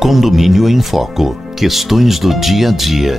Condomínio em Foco. Questões do dia a dia.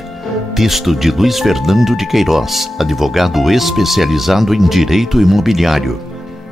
Texto de Luiz Fernando de Queiroz, advogado especializado em direito imobiliário.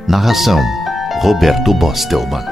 Narração: Roberto Bostelman.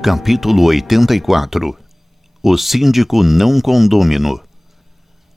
Capítulo 84. O síndico não condômino.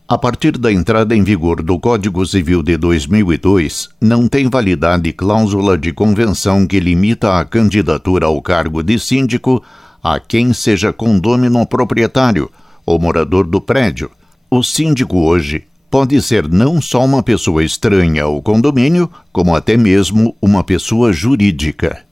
A partir da entrada em vigor do Código Civil de 2002, não tem validade cláusula de convenção que limita a candidatura ao cargo de síndico a quem seja condômino proprietário ou morador do prédio. O síndico hoje pode ser não só uma pessoa estranha ao condomínio, como até mesmo uma pessoa jurídica.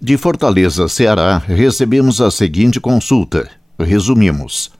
De Fortaleza, Ceará, recebemos a seguinte consulta. Resumimos.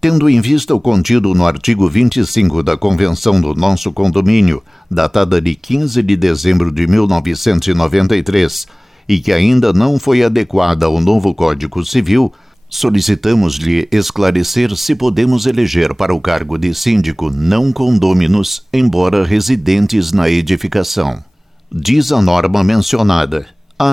Tendo em vista o contido no artigo 25 da Convenção do Nosso Condomínio, datada de 15 de dezembro de 1993, e que ainda não foi adequada ao novo Código Civil, solicitamos-lhe esclarecer se podemos eleger para o cargo de síndico não condôminos, embora residentes na edificação. Diz a norma mencionada a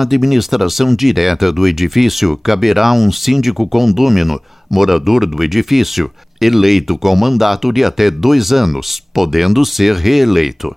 administração direta do edifício caberá a um síndico condômino, morador do edifício, eleito com mandato de até dois anos, podendo ser reeleito.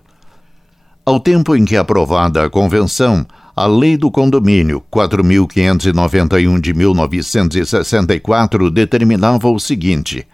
Ao tempo em que é aprovada a convenção, a Lei do Condomínio 4.591 de 1964 determinava o seguinte: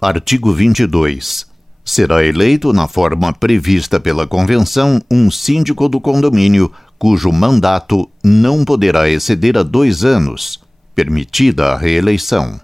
Artigo 22 será eleito, na forma prevista pela Convenção, um síndico do condomínio cujo mandato não poderá exceder a dois anos, permitida a reeleição.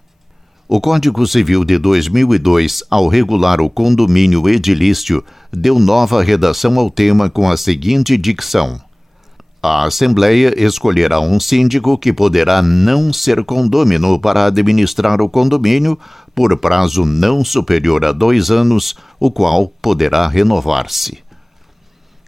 O Código Civil de 2002, ao regular o condomínio edilício, deu nova redação ao tema com a seguinte dicção: a Assembleia escolherá um síndico que poderá não ser condômino para administrar o condomínio por prazo não superior a dois anos, o qual poderá renovar-se.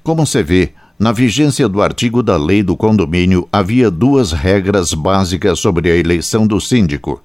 Como se vê, na vigência do artigo da Lei do Condomínio havia duas regras básicas sobre a eleição do síndico: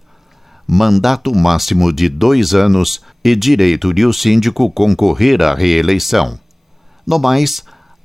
mandato máximo de dois anos e direito de o síndico concorrer à reeleição. No mais,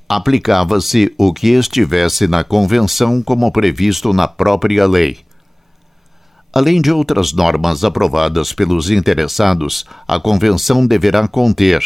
aplicava-se o que estivesse na convenção como previsto na própria lei. Além de outras normas aprovadas pelos interessados, a convenção deverá conter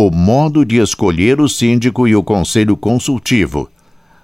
o modo de escolher o síndico e o conselho consultivo.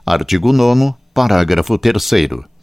Artigo 9, parágrafo 3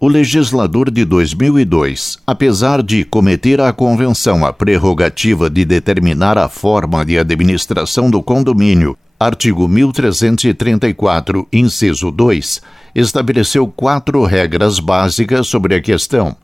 o legislador de 2002, apesar de cometer à convenção a prerrogativa de determinar a forma de administração do condomínio, artigo 1334, inciso 2, estabeleceu quatro regras básicas sobre a questão.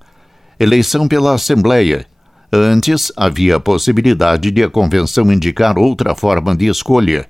Eleição pela Assembleia. Antes, havia a possibilidade de a convenção indicar outra forma de escolha.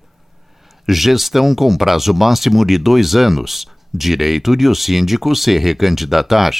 Gestão com prazo máximo de dois anos direito de o síndico se recandidatar.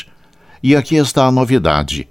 E aqui está a novidade: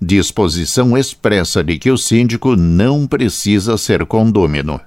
disposição expressa de que o síndico não precisa ser condômino.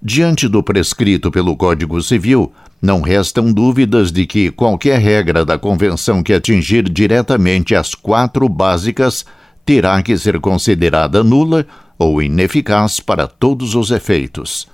Diante do prescrito pelo Código Civil, não restam dúvidas de que qualquer regra da Convenção que atingir diretamente as quatro básicas terá que ser considerada nula ou ineficaz para todos os efeitos.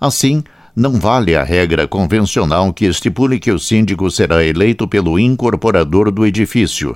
Assim, não vale a regra convencional que estipule que o síndico será eleito pelo incorporador do edifício.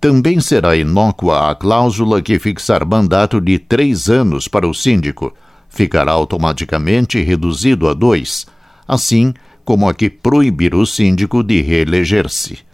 Também será inócua a cláusula que fixar mandato de três anos para o síndico, ficará automaticamente reduzido a dois, assim como a que proibir o síndico de reeleger-se.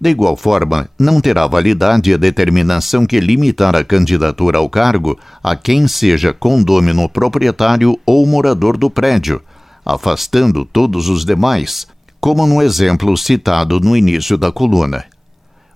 De igual forma, não terá validade a determinação que limitar a candidatura ao cargo a quem seja condômino proprietário ou morador do prédio, afastando todos os demais, como no exemplo citado no início da coluna.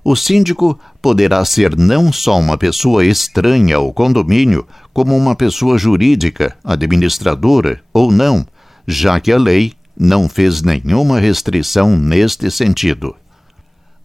O síndico poderá ser não só uma pessoa estranha ao condomínio, como uma pessoa jurídica, administradora ou não, já que a lei não fez nenhuma restrição neste sentido.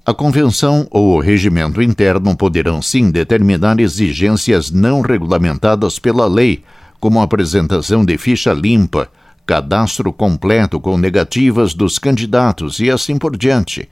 A convenção ou o regimento interno poderão sim determinar exigências não regulamentadas pela lei, como apresentação de ficha limpa, cadastro completo com negativas dos candidatos e assim por diante.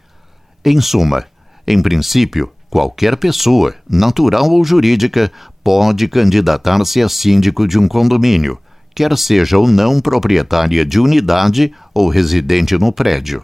Em suma, em princípio, qualquer pessoa, natural ou jurídica, pode candidatar-se a síndico de um condomínio, quer seja ou não proprietária de unidade ou residente no prédio.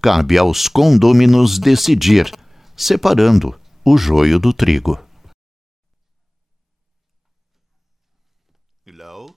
Cabe aos condôminos decidir, separando o joio do trigo. Hello?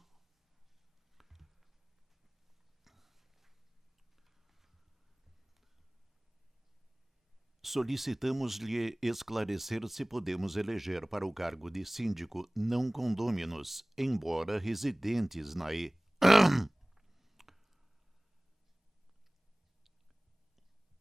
Solicitamos-lhe esclarecer se podemos eleger para o cargo de síndico não condôminos, embora residentes na E.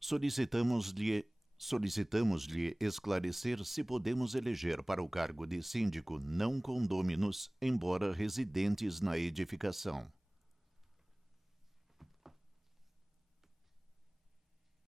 Solicitamos-lhe solicitamos-lhe esclarecer se podemos eleger para o cargo de síndico não condôminos, embora residentes na edificação.